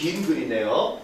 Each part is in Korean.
긴 글이네요.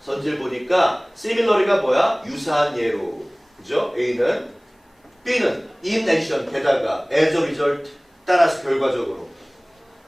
선질 보니까 similarly가 뭐야? 유사한 예로. 그죠? A는 B는 in addition 게다가 as a result 따라서 결과적으로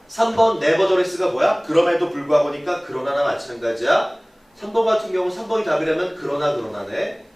3번 nevertheless가 뭐야? 그럼에도 불구하고니까 그러나나 마찬가지야. 3번 같은 경우 3번이 답이라면 그러나 그러나네.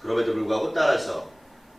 그럼에도 불구하고 따라서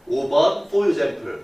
5번 for example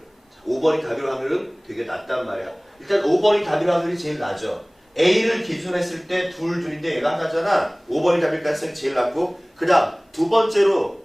5번이 답일 확률은 되게 낮단 말이야. 일단 5번이 답일 확률이 제일 낮아. A를 기준했을 때 둘 둘인데 얘가 하나잖아. 5번이 답일 가능성이 제일 낮고 그 다음 두 번째로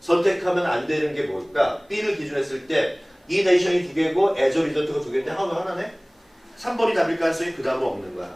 선택하면 안 되는 게 뭘까? B를 기준했을 때 이 네이션이 두 개고 에저 리저트가 두 개인데 하나 하나네? 3번이 답일 가능성이 그 다음으로 없는 거야.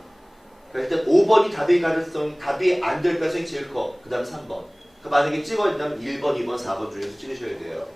그러니까 일단 5번이 답일 가능성, 답이 안 될 가능성이 제일 커. 그 다음 3번. 그 만약에 찍어야 된다면 1번, 2번, 4번 중에서 찍으셔야 돼요.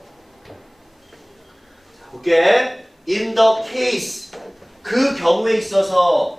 자, 볼게. In the case. 그 경우에 있어서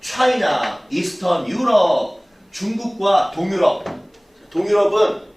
China, Eastern Europe, 중국과 동유럽. 동유럽은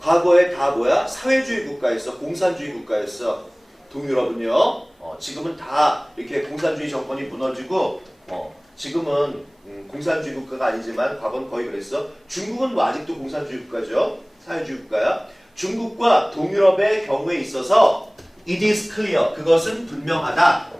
과거에 다 뭐야? 사회주의 국가였어. 공산주의 국가였어. 동유럽은요. 어, 지금은 다 이렇게 공산주의 정권이 무너지고 어, 지금은 음, 공산주의 국가가 아니지만 과거는 거의 그랬어. 중국은 뭐 아직도 공산주의 국가죠. 사회주의 국가야. 중국과 동유럽의 경우에 있어서 it is clear. 그것은 분명하다.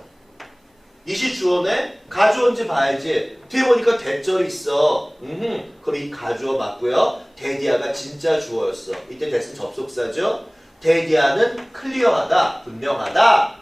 이시 주어네 가주어인지 봐야지. 뒤에 보니까 대절이 있어. 음흠. 그럼 이 가주어 맞고요. 대디아가 진짜 주어였어. 이때 대신 접속사죠. 대디아는 클리어하다. 분명하다.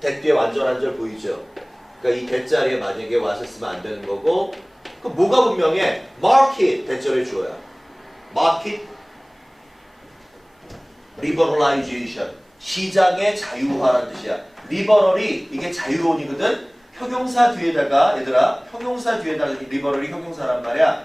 대 뒤에 완전한 절 보이죠? 그러니까 이 대자리에 만약에 쓰면 안 되는 거고. 그 뭐가 분명해? Market 대절의 주어야. Market liberalization 시장의 자유화라는 뜻이야. 리버럴이 이게 자유로운이거든. 형용사 뒤에다가 얘들아 형용사 뒤에다가 리버럴이 형용사란 말이야.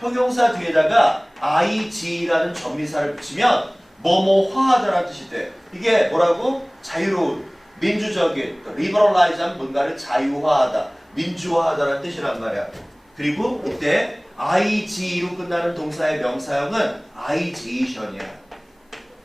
형용사 뒤에다가 ig라는 전미사를 붙이면 뭐뭐화하다라는 뜻이 돼. 이게 뭐라고? 자유로운, 민주적인, 리버럴라이즈한 뭔가를 자유화하다, 민주화하다라는 뜻이란 말이야. 그리고 이때 ig로 끝나는 동사의 명사형은 igation이야.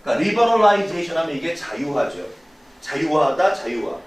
그러니까 리버럴라이제이션 하면 이게 자유화죠. 자유화하다, 자유화.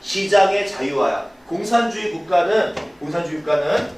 시장의 자유화야. 공산주의 국가는 공산주의 국가는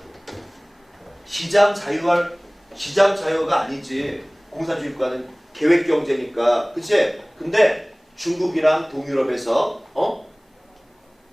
시장 자유화 시장 자유가 아니지. 공산주의 국가는 계획 경제니까. 그치? 근데 중국이랑 동유럽에서 어?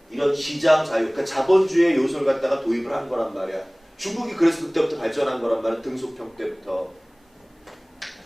이런 시장 자유, 그러니까 자본주의 요소를 갖다가 도입을 한 거란 말이야. 중국이 그래서 그때부터 발전한 거란 말이야. 등속평 때부터.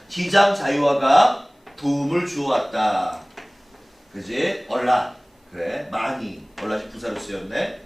시장 자유화가 도움을 주어왔다. 그지? 얼라. 그래. 많이. 얼라시 부사로 쓰였네.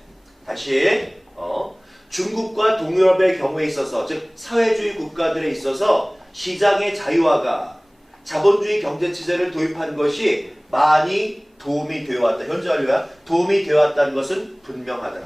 다시. 어. 중국과 동유럽의 경우에 있어서 즉 사회주의 국가들에 있어서 시장의 자유화가 자본주의 경제 체제를 도입한 것이 많이 도움이 되어 왔다. 현재 완료야. 도움이 되어 왔다는 것은 분명하다.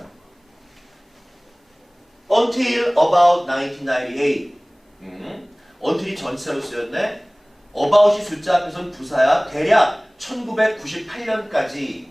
Until about 1998. 음. until이 전치사로 쓰였네. About이 숫자 앞에선 부사야. 대략 1998년까지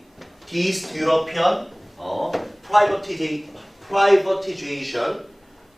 East European 어, privatization,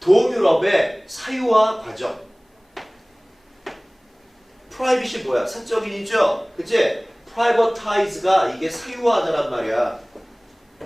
동유럽의 사유화 과정. 프라이빗이 뭐야? 사적인이죠? 그치? privatize가 이게 사유화하다란 말이야.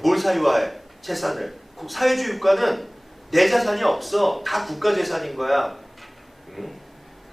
뭘 사유화해? 재산을. 사회주의 국가는 내 재산이 없어. 다 국가 재산인 거야.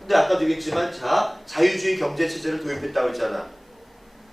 음. 근데 아까도 얘기했지만 자 자유주의 경제 체제를 도입했다고 했잖아.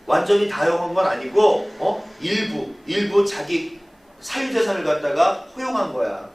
완전히 다용한 건 아니고 어 일부 일부 자기 사유 재산을 갖다가 허용한 거야.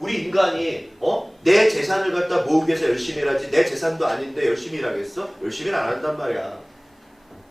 우리 인간이 어 내 재산을 갖다 모으기 위해서 열심히 일하지 내 재산도 아닌데 열심히 일하겠어? 열심히는 안 한단 말이야.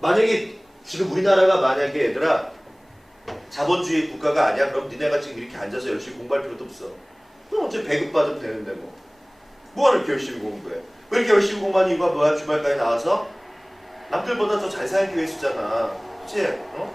만약에 지금 우리나라가 만약에 얘들아 자본주의 국가가 아니야 그럼 니네가 지금 이렇게 앉아서 열심히 공부할 필요도 없어. 그럼 어차피 배급 받으면 되는데 뭐. 뭐하러 이렇게 열심히 공부해? 왜 이렇게 열심히 공부하는 이유가 뭐야? 주말까지 나와서 남들보다 더 잘 살기 위해서잖아. 그치? 어?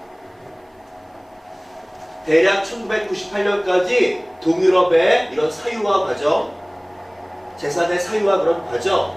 대략 1998년까지 동유럽의 이런 사유화 과정, 재산의 사유화 그런 과정,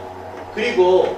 그리고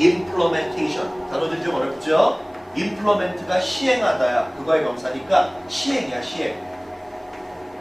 implementation 단어들이 좀 어렵죠? implement가 시행하다야 그거의 명사니까 시행이야 시행.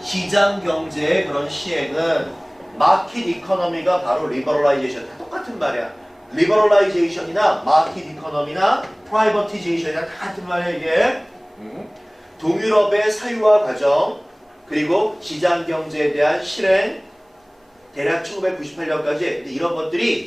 시장 경제의 그런 시행은 마켓 이코노미가 바로 리버럴라이제이션 같은 말이야. 리버럴라이제이션이나 마켓 이코노미나 프라이버티제이션이랑 다 같은 말이야 이게. 음. 동유럽의 사유화 과정 그리고 시장 경제에 대한 실행 대략 1998년까지 이런 것들이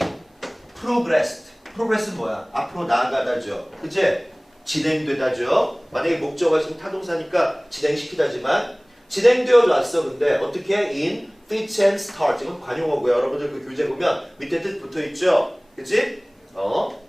프로그레스. 프로그레스는 뭐야? 앞으로 나아가다죠. 그치? 진행되다죠. 만약에 목적어가 지금 타동사니까 진행시키다지만 진행되어 왔어. 근데 어떻게 in fits and starts 이건 관용어고요. 여러분들 그 교재 보면 밑에 뜻 붙어 있죠. 그치? 어?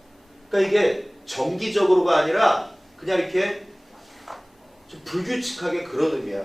그러니까 이게 정기적으로가 아니라 그냥 이렇게 좀 불규칙하게 그런 의미야.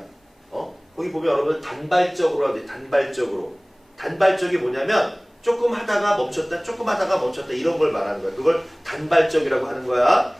어? 거기 보면 여러분 단발적으로 하지 단발적으로. 단발적이 뭐냐면 조금 하다가 멈췄다, 조금 하다가 멈췄다 이런 걸 말하는 거야. 그걸 단발적이라고 하는 거야.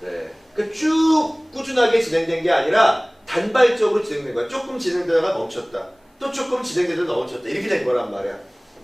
그래. 그쭉 꾸준하게 진행된 게 아니라 단발적으로 진행된 거야. 조금 진행되다가 멈췄다. 또 조금 진행되다가 멈췄다. 이렇게 된 거란 말이야.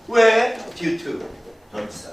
왜? due to 전치사.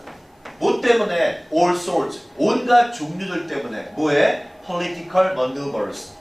뭐 때문에? all sorts. 온갖 종류들 때문에. 뭐에? political maneuvers.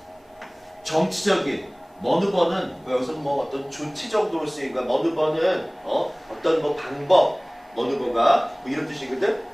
정치적인 머누버는 뭐 여기서 뭐 어떤 조치 정도로 쓰이니까 머누버는 어 어떤 뭐 방법 머누버가 뭐 이런 뜻이거든.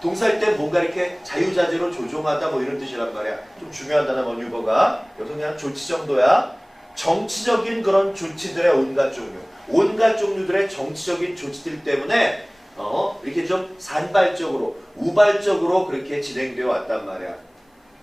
동사일 때 뭔가 이렇게 자유자재로 조종하다 뭐 이런 뜻이란 말이야. 좀 단어 머뉴버가 여기서 그냥 조치 정도야. 정치적인 그런 조치들의 온갖 종류, 온갖 종류들의 정치적인 조치들 때문에 어 이렇게 좀 산발적으로 우발적으로 그렇게 진행되어 왔단 말이야.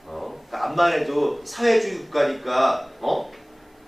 어, 그러니까 암만 해도 사회주의 국가니까 어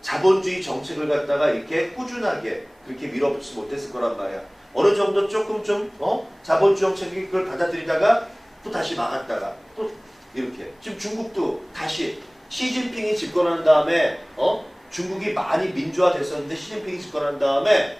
자본주의 정책을 갖다가 이렇게 꾸준하게 그렇게 밀어붙이지 못했을 거란 말이야. 어느 정도 조금 좀 어? 자본주의 정책이 그걸 받아들이다가 또 다시 막았다가 또 이렇게 지금 중국도 다시 시진핑이 집권한 다음에 어? 중국이 많이 민주화됐었는데 시진핑이 집권한 다음에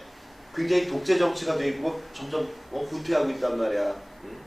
굉장히 독재 정치가 돼 있고 점점 어, 후퇴하고 있단 말이야. 응?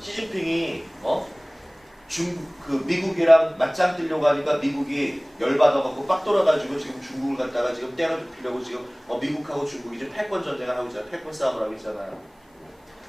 시진핑이 어? 중그 미국이랑 맞짱 뜨려고 하니까 미국이 열받아갖고 빡 돌아가지고 지금 중국을 갖다가 지금 때려눕히려고 지금 어, 미국하고 중국이 지금 패권 전쟁을 하고 있잖아요. 패권 싸움을 하고 있잖아요.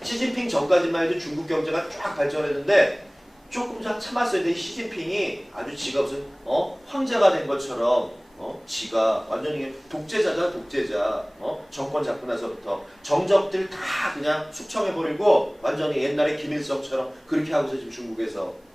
시진핑 전까지만 해도 중국 경제가 쫙 발전했는데 조금 참 참았어야 돼. 시진핑이 아주 지가 무슨 어 황제가 된 것처럼 어 지가 완전히 독재자잖아 독재자. 어 정권 잡고 나서부터 정적들 다 그냥 숙청해 버리고 완전히 옛날에 김일성처럼 그렇게 하고서 지금 중국에서 어,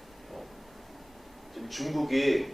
지금 중국이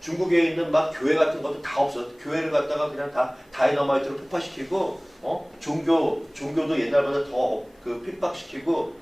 중국에 있는 막 교회 같은 것도 다 없어. 교회를 갖다가 그냥 다 다이너마이트로 폭파시키고 어? 종교 종교도 옛날보다 더 그 핍박시키고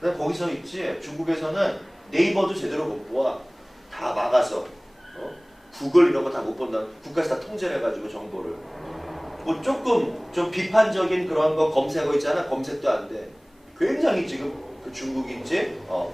그다음 거기서 있지. 중국에서는 네이버도 제대로 못 보아. 다 막아서 어? 구글 이런 거 다 못 본다. 국가에서 다 통제를 해가지고 정보를. 뭐 조금 좀 비판적인 그런 거 검색어 있잖아. 검색도 안 돼. 굉장히 지금 그 중국인지 어,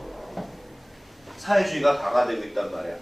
사회주의가 강화되고 있단 말이야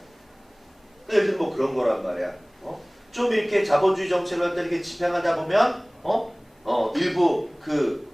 예를 들면 뭐 그런 거란 말이야 어? 좀 이렇게 자본주의 정책을 갖다 이렇게 집행하다 보면 어? 어 일부 그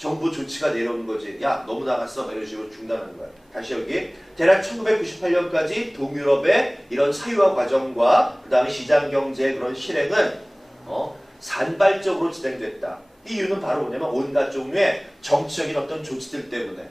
정부 조치가 내려오는 거지. 야, 너무 나갔어. 막 이런 식으로 중단하는 거야. 다시 여기. 대략 1998년까지 동유럽의 이런 사유화 과정과 그 다음에 시장 경제의 그런 실행은 어, 산발적으로 진행됐다. 이 이유는 바로 뭐냐면 온갖 종류의 정치적인 어떤 조치들 때문에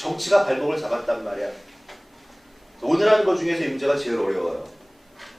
정치가 발목을 잡았단 말이야. 오늘 하는 것 중에서 이 문제가 제일 어려워요.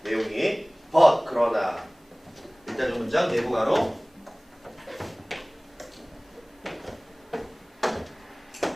내용이 but 그러나 일단 이 문장 내부 가로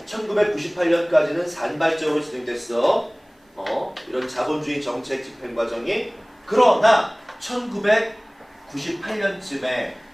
1998년까지는 산발적으로 진행됐어. 어, 이런 자본주의 정책 집행 과정이 그러나 1998년쯤에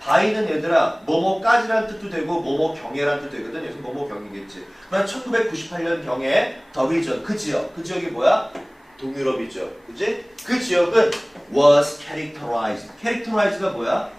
바이는 얘들아 뭐뭐까지란 뜻도 되고 뭐뭐경애란 뜻도 되거든. 여기서 뭐뭐 경이겠지. 그러나 1998년 경에 더위전 그 지역 그 지역이 뭐야? 동유럽이죠. 그지? 그 지역은 was characterized. characterize가 뭐야?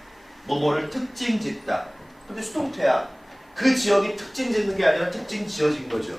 뭐뭐를 특징 짓다. 근데 수동태야. 그 지역이 특징 짓는 게 아니라 특징 지어진 거죠.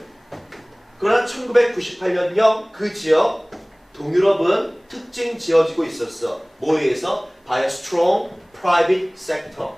그러나 1998년경 그 지역 동유럽은 특징 지어지고 있었어. 뭐에 의해서? by a strong private sector.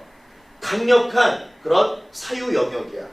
강력한 그런 사유 영역이야.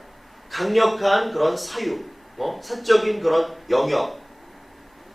강력한 그런 사유, 어? 사적인 그런 영역.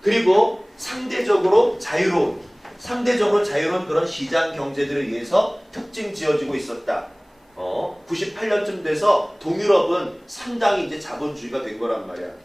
그리고 상대적으로 자유로운, 상대적으로 자유로운 그런 시장 경제들에 의해서 특징 지어지고 있었다. 어, 98년쯤 돼서 동유럽은 상당히 이제 자본주의가 된 거란 말이야. 요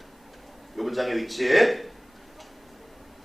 문장의 위치.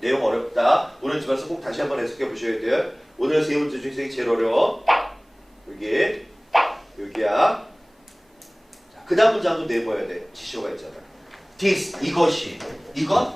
내용 어렵다. 오늘 집에서 꼭 다시 한번 해석해 보셔야 돼요. 오늘 세 문제 중에서 제일 어려워. 여기 여기야. 그 다음 문장도 메모해야 돼. 지시어가 있잖아. this 이것이 이것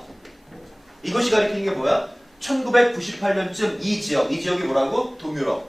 이것이 가리키는 게 뭐야? 1998년쯤 이 지역 이 지역이 뭐라고? 동유럽.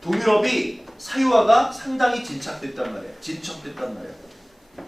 동유럽이 사유화가 상당히 진착됐단 말이야. 진척됐단 말이야.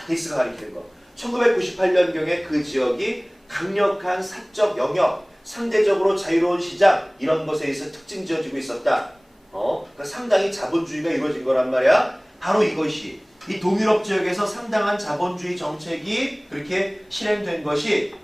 디스가 가리키는 거. 1998년경에 그 지역이 강력한 사적 영역, 상대적으로 자유로운 시장 이런 것에 의해서 특징 지어지고 있었다. 어, 그러니까 상당히 자본주의가 이루어진 거란 말이야. 바로 이것이 이 동유럽 지역에서 상당한 자본주의 정책이 그렇게 실행된 것이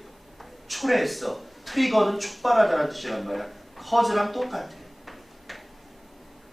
초래했어. 트리거는 촉발하다는 뜻이란 말이야. 커즈랑 똑같아.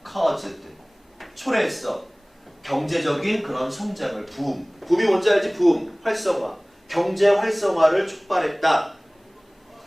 caused 초래했어. 경제적인 그런 성장을 붐. 붐이 뭔지 알지? 붐. 활성화. 경제 활성화를 촉발했다.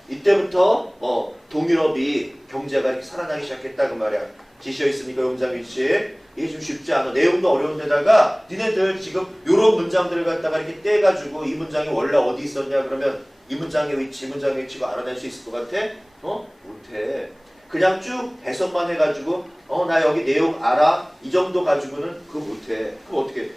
이때부터 어, 동유럽이 경제가 이렇게 살아나기 시작했다 그 말이야. 지시어 있으니까 용장 위치. 이게 좀 쉽지 않아. 내용도 어려운데다가 니네들 지금 요런 문장들을 갖다가 이렇게 떼가지고 이 문장이 원래 어디 있었냐 그러면 이 문장의 위치, 이 문장의 위치가 알아낼 수 있을 것 같아? 어? 못해. 그냥 쭉 해석만 해가지고 어 나 여기 내용 알아 이 정도 가지고는 그거 못해 그거 어떻게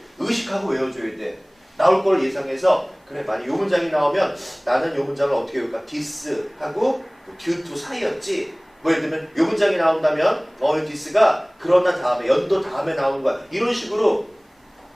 의식하고 외워줘야 돼 나올 걸 예상해서 그래 만약 요 문장이 나오면 나는 요 문장을 어떻게 외울까? 디스 하고 due to 사이였지? 뭐 예를 들면 요 문장이 나온다면 어이 디스가 그러나 다음에 연도 다음에 나오는 거야. 이런 식으로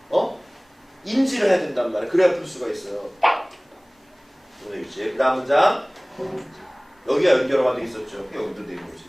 어? 인지를 해야 된단 말이야. 그래야 풀 수가 있어요. 그 다음 문장. 여기가 연결어가 돼 있었죠. 여기도 돼 있는 거지.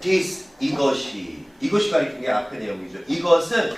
this 이것이 이것이 가리키는 게 앞의 내용이죠. 이것은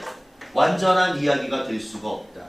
완전한 이야기가 될 수가 없다.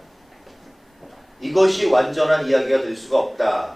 이것이 완전한 이야기가 될 수가 없다.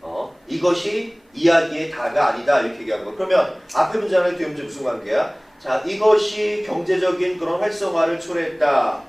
어? 이것이 이야기의 다가 아니다 이렇게 얘기하는 거. 그러면 앞에 문장과 뒤에 문장 무슨 관계야? 자, 이것이 경제적인 그런 활성화를 초래했다.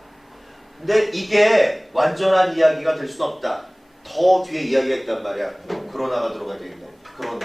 근데 이게 완전한 이야기가 될 수는 없다. 더 뒤에 이야기가 있단 말이야. 그러나가 들어가야 되겠네. 그러나.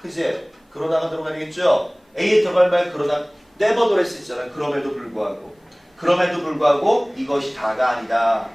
그지? 그러나가 들어가야 되겠죠? A에 들어갈 말 그러나 nevertheless 있잖아. 그럼에도 불구하고. 그럼에도 불구하고 이것이 다가 아니다.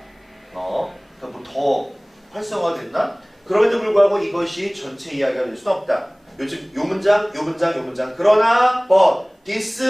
어? 그럼 뭐더 활성화됐나? 그럼에도 불구하고 이것이 전체 이야기가 될 수는 없다. 요즘 요 문장, 요 문장, 요 문장. 그러나 but this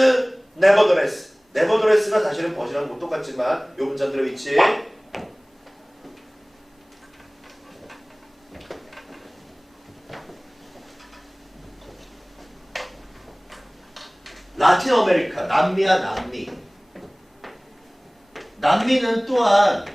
nevertheless. nevertheless가 사실은 버지랑 못 똑같지만 요 문장들의 위치 라틴 아메리카, 남미야 남미. 남미는 또한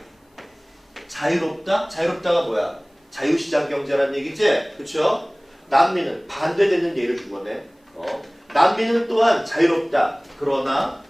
자유롭다? 자유롭다가 뭐야? 자유시장 경제라는 얘기지? 그쵸? 남미는 반대되는 예를 준 거네. 어? 남미는 또한 자유롭다. 그러나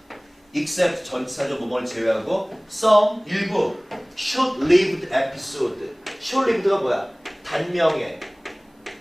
except 전치사적 뭐뭐를 제외하고 some 일부 short-lived episode. short-lived가 뭐야? 단명의.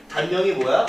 단명이 뭐야?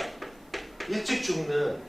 일찍 죽는.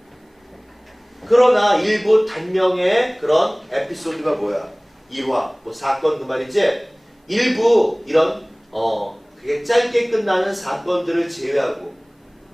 그러나 일부 단명의 그런 에피소드가 뭐야? 일화, 뭐 사건 그 말이지? 일부 이런 어 그게 짧게 끝나는 사건들을 제외하고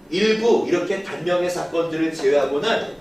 일부 이렇게 단명의 사건들을 제외하고는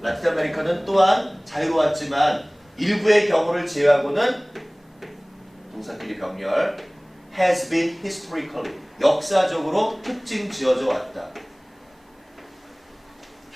라틴 아메리카는 또한 자유로웠지만 일부의 경우를 제외하고는 동사끼리 병렬 has been historically 역사적으로 특징 지어져 왔다.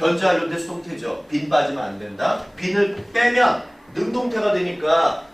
완료된 수동태죠. 빈 빠지면 안 된다. 빈을 빼면 능동태가 되니까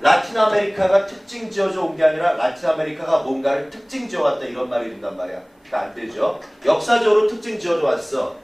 라틴 아메리카가 특징 지어져 온 게 아니라 라틴 아메리카가 뭔가를 특징 지어 왔다 이런 말이 된단 말이야. 그러니까 안 되죠. 역사적으로 특징 지어져 왔어.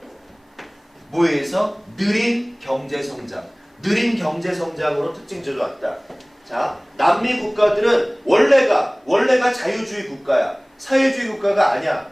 뭐에 의해서? 느린 경제 성장. 느린 경제 성장으로 특징 지어져 왔다. 자, 남미 국가들은 원래가 원래가 자유주의 국가야. 사회주의 국가가 아니야.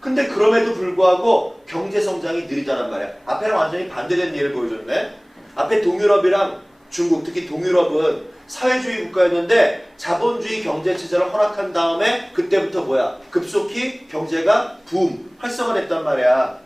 근데 그럼에도 불구하고 경제 성장이 느리다란 말이야. 앞에랑 완전히 반대된 예를 보여줬네. 앞에 동유럽이랑 중국, 특히 동유럽은 사회주의 국가였는데 자본주의 경제 체제를 허락한 다음에 그때부터 뭐야? 급속히 경제가 붐, 활성화됐단 말이야.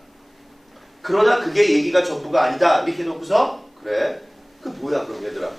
그러나 그게 얘기가 전부가 아니다. 이렇게 놓고서 그래. 그 뭐야 그럼 얘들아.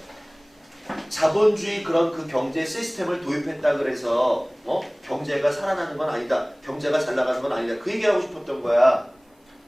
자본주의 그런 그 경제 시스템을 도입했다 그래서 어? 경제가 살아나는 건 아니다. 경제가 잘 나가는 건 아니다. 그 얘기하고 싶었던 거야.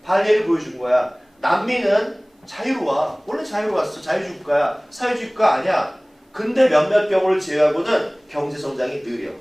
발리를 보여준 거야. 남미는 자유로워. 원래 자유로웠어. 자유주의 국가야. 사회주의 국가 아니야. 근데 몇몇 경우를 제외하고는 경제 성장이 느려.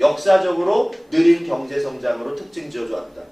역사적으로 느린 경제 성장으로 특징 지어져 왔다.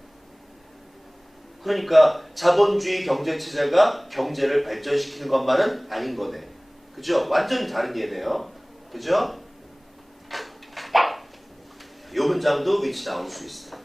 그러니까 자본주의 경제 체제가 경제를 발전시키는 것만은 아닌 거네. 그죠? 완전히 다른 예네요. 그죠? 이 문장도 위치 나올 수 있어.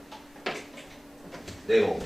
내용.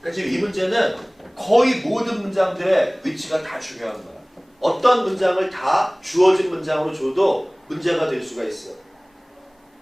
그러니까 지금 이 문제는 거의 모든 문장들의 위치가 다 중요한 거야. 어떤 문장을 다 주어진 문장으로 줘도 문제가 될 수가 있어.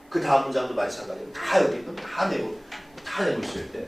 그 다음 문장도 마찬가지야. 다 여기 있는 다 내고 다 내고 있을 때.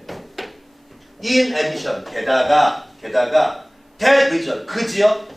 In addition, 게다가 게다가 that region, 그 지역.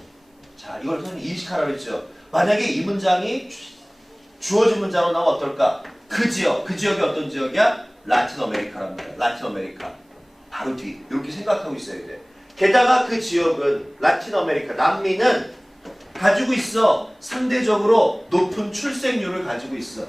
자, 이걸 선생님 인식하라고 했죠. 만약에 이 문장이 주- 주어진 문장으로 나오면 어떨까? 그 지역, 그 지역이 어떤 지역이야? 라틴 아메리카란 말이야. 라틴 아메리카. 바로 뒤. 이렇게 생각하고 있어야 돼. 게다가 그 지역은 라틴 아메리카, 남미는 가지고 있어. 상대적으로 높은 출생률을 가지고 있어.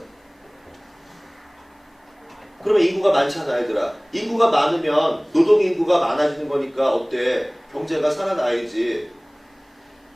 그러면 인구가 많잖아, 얘들아. 인구가 많으면 노동 인구가 많아지는 거니까 어때? 경제가 살아나야지.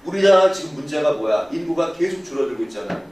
우리나라 지금 문제가 뭐야? 인구가 계속 줄어들고 있잖아.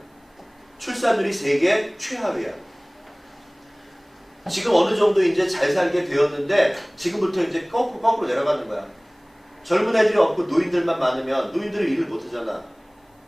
출산율이 세계 최하위야. 지금 어느 정도 이제 잘 살게 되었는데 지금부터 이제 거꾸로 거꾸로 내려가는 거야. 젊은 애들이 없고 노인들만 많으면 노인들은 일을 못 하잖아.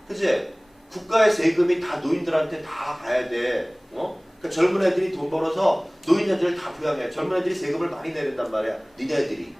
그지? 국가의 세금이 다 노인들한테 다 가야 돼. 어? 그러니까 젊은 애들이 돈 벌어서 노인 애들을 다 부양해. 젊은 애들이 세금을 많이 내는단 말이야. 니네들이.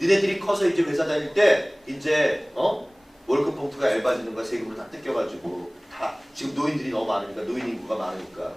니네들이 커서 이제 회사 다닐 때 이제 어? 월급 봉투가 얇아지는 거야. 세금을 다 뜯겨가지고 다 지금 노인들이 너무 많으니까 노인 인구가 많으니까.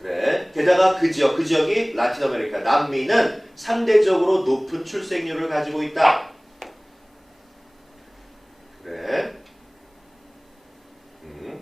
그래. 게다가 그 지역, 그 지역이 라틴 아메리카, 남미는 상대적으로 높은 출생률을 가지고 있다. 그래. 음.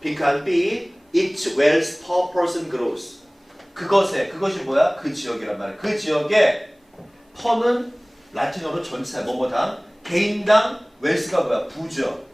빈칸 B, each wealth per person grows. 그것에, 그것이 뭐야? 그 지역이란 말이야. 그 지역에 퍼는 라틴어로 전체, 뭐뭐당, 개인당 웰스가 뭐야? 부죠.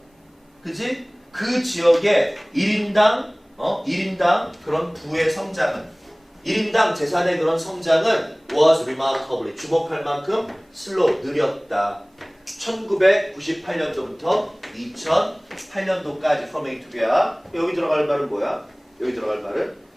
그지? 그 지역에 1인당, 어? 1인당 그런 부의 성장은 1인당 재산의 그런 성장은 was remarkably 주목할 만큼 슬로우 느렸다. 1998년도부터 2008년도까지 from A to B야. 여기 들어갈 말은 뭐야? 여기 들어갈 말은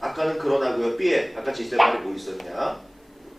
아까는 그러나고요. B에 아까 제시된 말이 뭐 있었냐?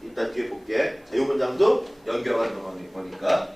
일단 뒤에 볼게. 자, 이 문장도 연결하는 거니까.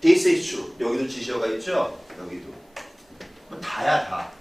This is true. 여기도 지시어가 있죠? 여기도. 뭐 다야 다.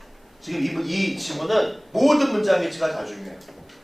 지금 이, 문- 이 지문은 모든 문장 위치가 다 중요해요.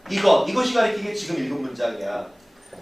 이거, 이것이 가리키게 지금 읽은 문장이야.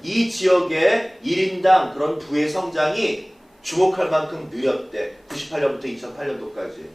이 지역의 1인당 그런 부의 성장이 주목할 만큼 느렸대. 98년부터 2008년도까지.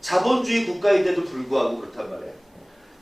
자본주의 국가인데도 불구하고 그렇단 말이야.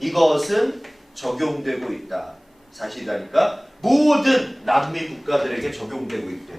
이것은 적용되고 있다. 사실이라니까 모든 남미 국가들에게 적용되고 있대.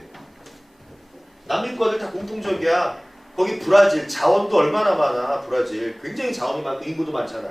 남미 국가들 다 공통적이야. 거기 브라질 자원도 얼마나 많아. 브라질 굉장히 자원이 많고 인구도 많잖아.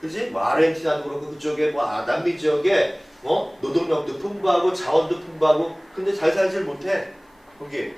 그지? 뭐 아르헨티나도 그렇고 그쪽에 뭐 아, 남미 지역에 어 노동력도 풍부하고 자원도 풍부하고 근데 잘 살질 못해. 거기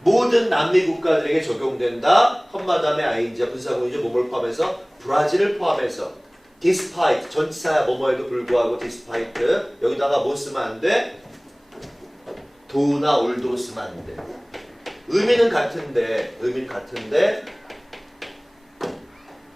모든 남미 국가들에게 적용된다. 컴마담의 아이자 분사구이죠. 몸을 포함해서 브라질을 포함해서 despite 전치사야 뭐뭐에도 불구하고 despite 여기다가 뭐 쓰면 안 돼? 도나 올도 쓰면 안 돼. 의미는 같은데 의미는 같은데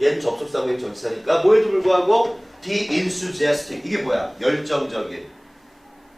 얘는 접속사구의 전치사니까 뭐에도 불구하고 the enthusiastic 이게 뭐야? 열정적인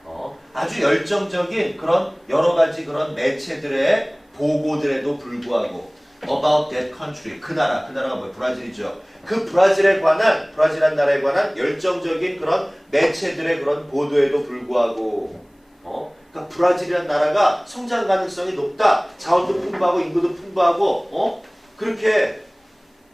어, 아주 열정적인 그런 여러 가지 그런 매체들의 보고들에도 불구하고 about that country 그 나라 그 나라가 뭐야 브라질이죠 그 브라질에 관한 브라질한 나라에 관한 열정적인 그런 매체들의 그런 보도에도 불구하고 어 그러니까 브라질이란 나라가 성장 가능성이 높다 자원도 풍부하고 인구도 풍부하고 어 그렇게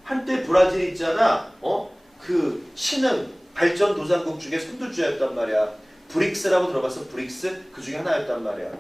한때 브라질이 있잖아 어 그 신흥 발전 도상국 중에 선두주였단 말이야 브릭스라고 들어봤어? 브릭스? 그 중에 하나였단 말이야.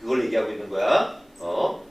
그걸 얘기하고 있는 거야. 어?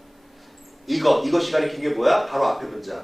이거, 이것이 가리킨 게 뭐야? 바로 앞에 문장.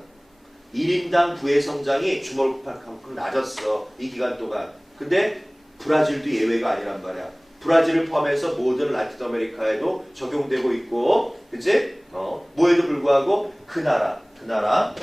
1인당 부의 성장이 주목할만큼 낮았어. 이 기간 동안. 근데 브라질도 예외가 아니란 말이야. 브라질을 포함해서 모든 라틴 아메리카에도 적용되고 있고, 그치? 어, 뭐에도 불구하고 그 나라, 그 나라,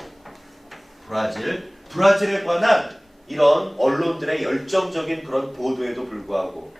브라질, 브라질에 관한 이런 언론들의 열정적인 그런 보도에도 불구하고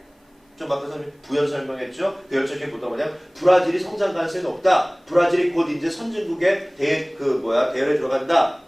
좀 아까 선생님 부연 설명했죠. 그 열정에 보다 뭐냐면 브라질이 성장 가능성이 높다. 브라질이 곧 이제 선진국의 대그 뭐야 대열에 들어간다.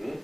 응?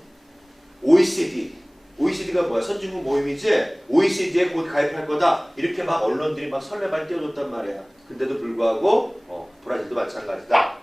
OECD OECD가 뭐야? 선진국 모임이지? OECD에 곧 가입할 거다. 이렇게 막 언론들이 막 설레발 띄워줬단 말이야. 근데도 불구하고 어, 브라질도 마찬가지다.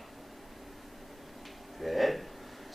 네.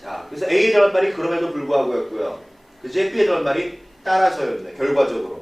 자, 그래서 A에 들어간 말이 그럼에도 불구하고였고요. 그제 B에 들어간 말이 따라서였네. 결과적으로.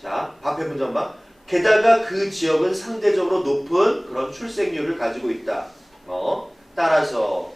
자, 방패 문장만. 게다가 그 지역은 상대적으로 높은 그런 출생률을 가지고 있다. 어, 따라서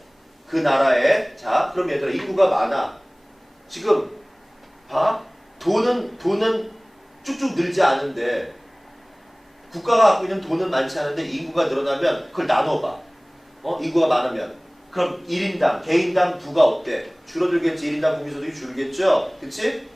그 나라에 자, 그럼 얘들아 인구가 많아. 지금 봐. 돈은 돈은 쭉쭉 늘지 않은데 국가가 갖고 있는 돈은 많지 않은데 인구가 늘어나면 그걸 나눠봐. 어? 인구가 많으면. 그럼 1인당, 개인당 부가 어때? 줄어들겠지. 1인당 국민소득이 줄겠죠? 그치?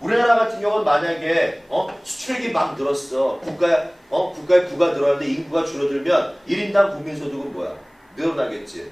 우리나라 같은 경우는 만약에 어? 수출액이 막 늘었어. 국가, 어? 국가의 부가 늘었는데 인구가 줄어들면 1인당 국민소득은 뭐야? 늘어나겠지.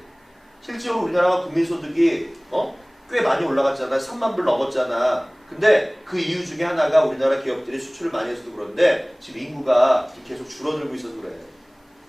실제로 우리나라가 국민소득이 어? 꽤 많이 올라갔잖아. 3만 불 넘었잖아. 근데 그 이유 중에 하나가 우리나라 기업들이 수출을 많이 해서도 그런데 지금 인구가 계속 줄어들고 있어서 그래.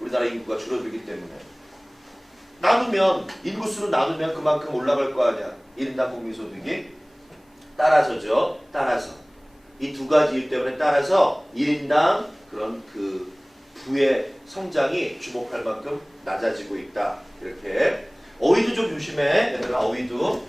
우리나라 인구가 줄어들기 때문에. 나누면 인구수로 나누면 그만큼 올라갈 거 아니야. 1인당 국민소득이 따라서죠. 따라서 이 두 가지 이유 때문에 따라서 1인당 그런 그 부의 성장이 주목할 만큼 낮아지고 있다. 이렇게 어휘도 좀 조심해. 얘들아 어휘도.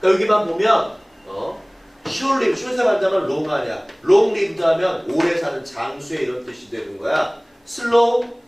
그러니까 여기만 보면 어 live, short에 반다면 long 아니야. long lived 하면 오래 사는 장수의 이런 뜻이 되는 거야. slow,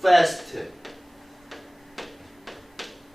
fast.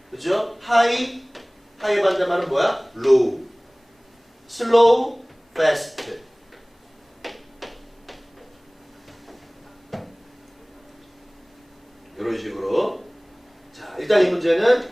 그죠? high, high 반대말은 뭐야? low. slow, fast. 이런 식으로. 자, 일단 이 문제는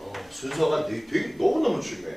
어, 순서가 되게, 되게 너무너무 중요해.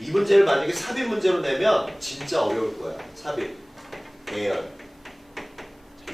이 문제를 만약에 삽입 문제로 내면 진짜 어려울 거야. 삽입. 계열.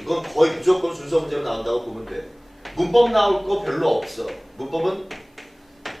이건 거의 무조건 순서 문제로 나온다고 보면 돼. 문법 나올 거 별로 없어. 문법은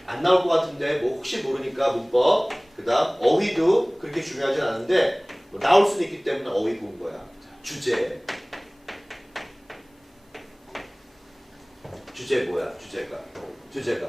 안 나올 것 같은데 뭐 혹시 모르니까 문법. 그 다음 어휘도 그렇게 중요하진 않은데 뭐 나올 수는 있기 때문에 어휘 본 거야. 자, 주제. 주제 뭐야? 주제가. 주제가.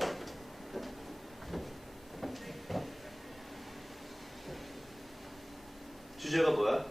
주제가 뭐야?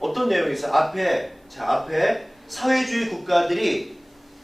어떤 내용이 있어? 앞에 자 앞에 사회주의 국가들이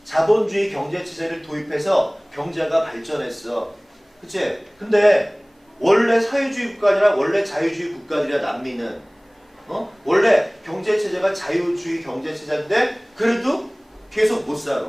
자본주의 경제 체제를 도입해서 경제가 발전했어. 그치? 근데 원래 사회주의 국가들이라 원래 자유주의 국가들이야 남미는 어? 원래 경제 체제가 자유주의 경제 체제인데 그래도 계속 못 살아.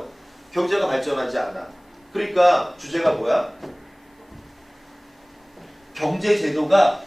경제가 발전하지 않아. 그러니까 주제가 뭐야? 경제 제도가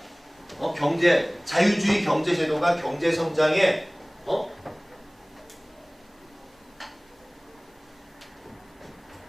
어, 경제 자유주의 경제 제도가 경제 성장에 어?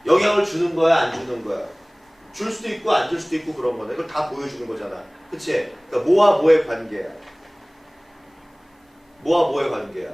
영향을 주는 거야 안 주는 거야? 줄 수도 있고 안 줄 수도 있고 그런 거네. 그걸 다 보여주는 거잖아. 그치? 그러니까 뭐와 뭐의 관계야? 뭐와 뭐의 관계야?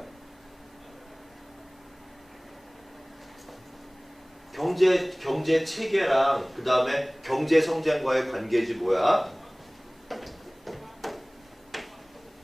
경제 경제 체계랑 그 다음에 경제 성장과의 관계지 뭐야?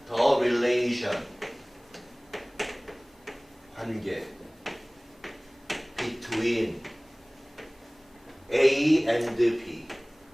The relation 관계 between A and B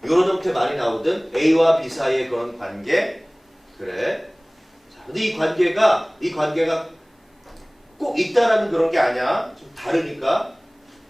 이런 형태 많이 나오든 A와 B 사이의 그런 관계. 그래. 자, 근데 이 관계가 이 관계가 꼭 있다라는 그런 게 아니야. 좀 다르니까.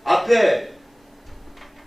앞에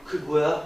그 뭐야?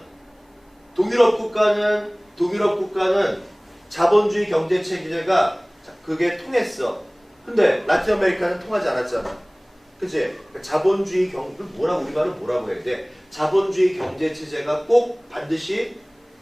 동유럽 국가는 동유럽 국가는 자본주의 경제 체계가 자, 그게 통했어. 근데 라틴 아메리카는 통하지 않았잖아. 그치? 그러니까 자본주의 경, 뭐라고, 우리 말은 뭐라고 해야 돼? 자본주의 경제 체제가 꼭 반드시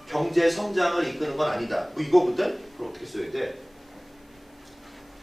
경제 성장을 이끄는 건 아니다. 뭐 이거거든? 그럼 어떻게 써야 돼?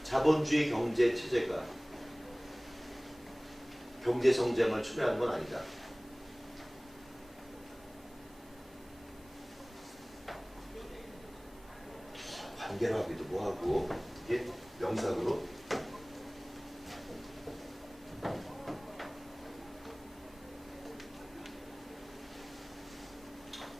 자본주의 경제 체제가 경제 성장을 초래하는 건 아니다. 관계로 하기도 뭐하고 이게 명사구로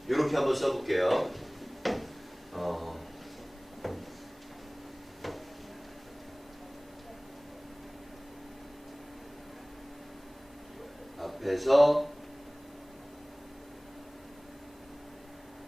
이렇게 한번 써볼게요. 어. 앞에서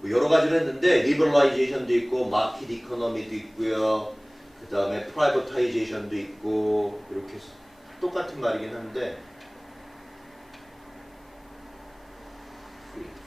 뭐 여러 가지를 했는데 리버라이제이션도 있고 마켓 이코노미도 있고요. 그 다음에 프라이버타이제이션도 있고 이렇게 똑같은 말이긴 한데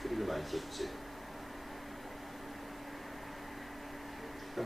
프리를 많이 썼지.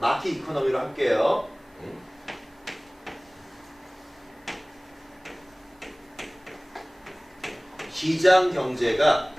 마켓 이코노미로 할게요. 음. 시장 경제가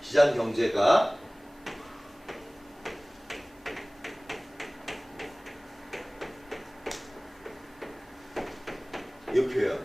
시장 경제가 이 표현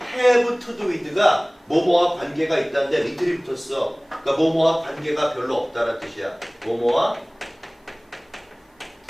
have to do with가 뭐뭐와 관계가 있다는데 리틀이 붙었어. 그러니까 뭐뭐와 관계가 별로 없다는 뜻이야. 뭐뭐와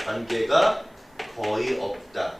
관계가 거의 없다.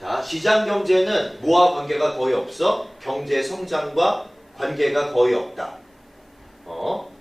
자, 시장 경제는 뭐와 관계가 거의 없어? 경제 성장과 관계가 거의 없다. 어?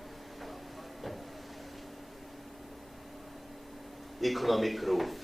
economic growth.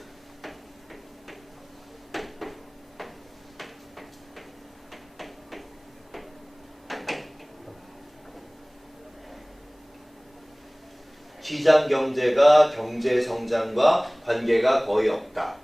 시장 경제가 경제 성장과 관계가 거의 없다.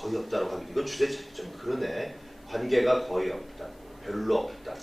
거의 없다라고 하기 이거 주제 좀 그러네. 관계가 거의 없다. 별로 없다.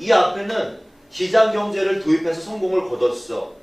이 앞에는 시장 경제를 도입해서 성공을 거뒀어.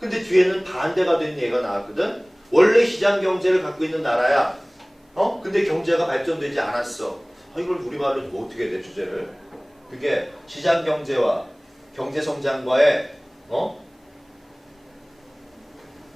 근데 뒤에는 반대가 된 예가 나왔거든. 원래 시장 경제를 갖고 있는 나라야. 어? 근데 경제가 발전되지 않았어. 아, 이걸 우리말로 뭐 어떻게 돼 주제를? 그게 시장 경제와 경제 성장과의 어?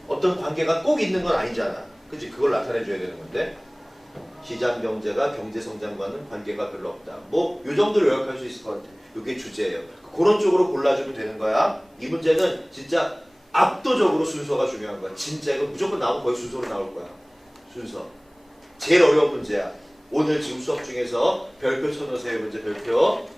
어떤 관계가 꼭 있는 건 아니잖아. 그치? 그걸 나타내 줘야 되는 건데. 시장 경제가 경제 성장과는 관계가 별로 없다. 뭐, 요 정도로 요약할 수 있을 것 같아. 이게 주제예요. 그런 쪽으로 골라주면 되는 거야. 이 문제는 진짜 압도적으로 순서가 중요한 거야. 진짜 이거 무조건 나오면 거의 순서로 나올 거야. 순서. 제일 어려운 문제야. 오늘 지금 수업 중에서 별표 쳐놓으세요. 문제 별표.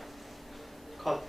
called